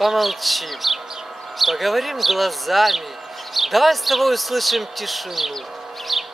помолчим, поговорим глазами, Давай с тобой услышим тишину,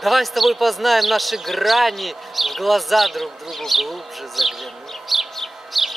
Давай с тобой познаем наши грани, В глаза друг другу глубже заглянуть.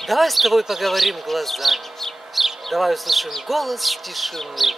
Давай с тобой поговорим глазами, Давай услышим голос тишины,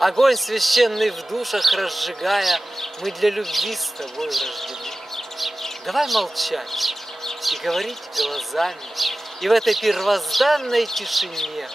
Огонь священный в душах разжигая, Мы для любви с тобой рождены. Давай молчать и говорить глазами, И в этой первозданной тишине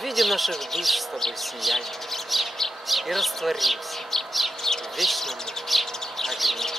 Увидим наших душ с тобой сияние И растворимся в вечном огне.